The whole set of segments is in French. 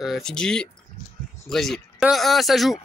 Euh, Fidji, Brésil. 1-1, ça joue.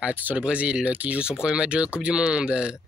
Attention le Brésil qui joue son premier match de Coupe du Monde.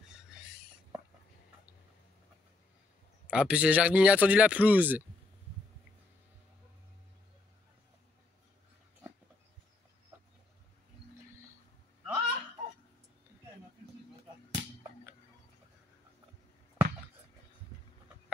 Ah, puis c'est Jardinier a attendu la pelouse.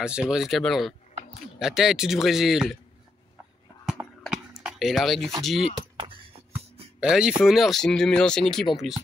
Ah, c'est le Brésil qui a le ballon. La tête du Brésil. Et l'arrêt du Fidji. Vas-y, fais honneur, c'est une de mes anciennes équipes en plus.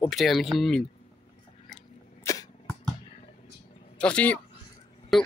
Oh putain, il va mettre une mine. Sorti. Oh.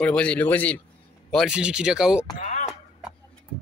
Oh le Brésil, le Brésil. Oh le Fidji qui est KO.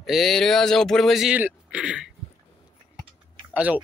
Et le 1-0 pour le Brésil. 1-0.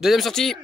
Deuxième sortie.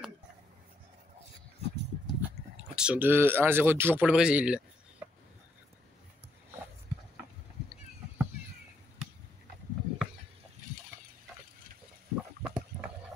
Attention, 2, 1-0 toujours pour le Brésil.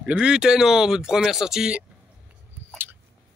Le but est non, première sortie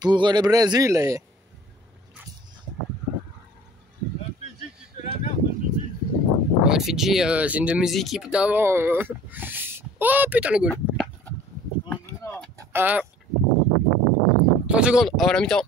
pour le Brésil. Ouais, le Fidji, euh, c'est une de mes équipes d'avant. hein. Oh putain le goal. Ah. 30 secondes. Oh la mi-temps.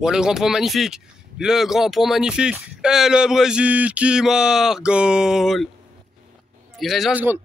Oh le grand pont magnifique. Le grand pont magnifique. Et le Brésil qui marque goal. Il reste 20 secondes.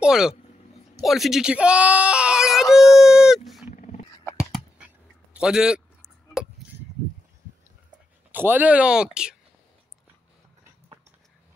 Oh là. Oh le Fidji qui... Oh le but. 3-2 3-2 donc.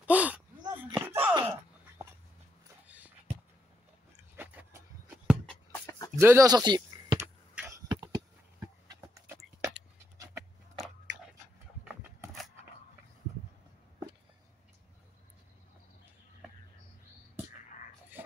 Oh. 2-2 en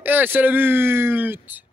Et c'est le but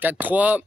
Quatre 3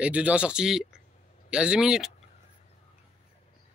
Et dedans sortie. Il reste 2 minutes.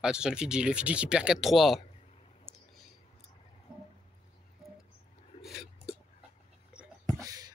Attention le Fidji, le Fidji qui perd 4-3.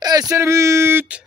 Et c'est le but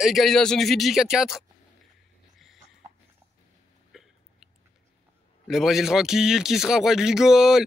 Égalisation du Fidji 4-4. Le Brésil tranquille qui se rapproche du goal.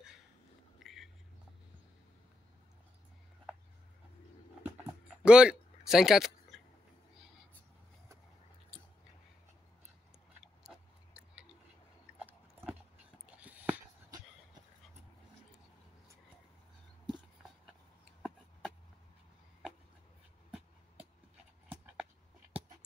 Goal 5-4.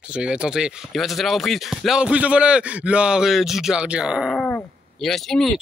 Attention, il va tenter, il va tenter la reprise, la reprise de volet, l'arrêt du gardien. Il reste une minute.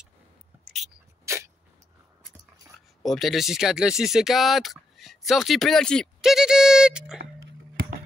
Oh, peut-être le 6-4, le 6-4. Sortie penalty.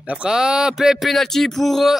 La frappe et penalty pour. euh.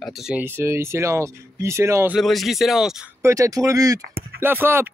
Attention, il s'élance, il s'élance, le Brésil s'élance, peut-être pour le but. La frappe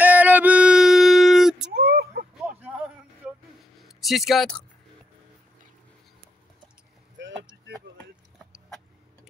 et le but. 6-4.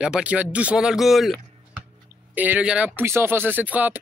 La balle qui va doucement dans le goal. Et le gardien puissant face à cette frappe.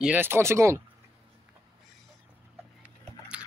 Il reste 30 secondes.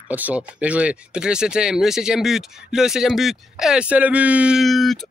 Attention, bien joué. Peut-être le septième, le septième but, le septième but, et c'est le but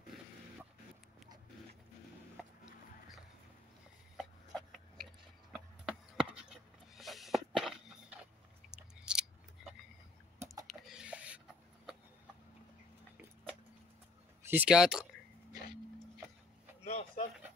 Six 4 Non, ça.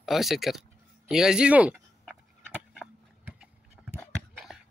Ah ouais, 7-4. Il reste 10 secondes.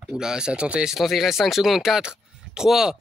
Oula, ça a tenté, c'est tenté, il reste 5 secondes. 4, 3,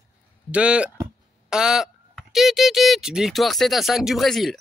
2, 1. Tit, tit, tit. Victoire 7 à 5 du Brésil.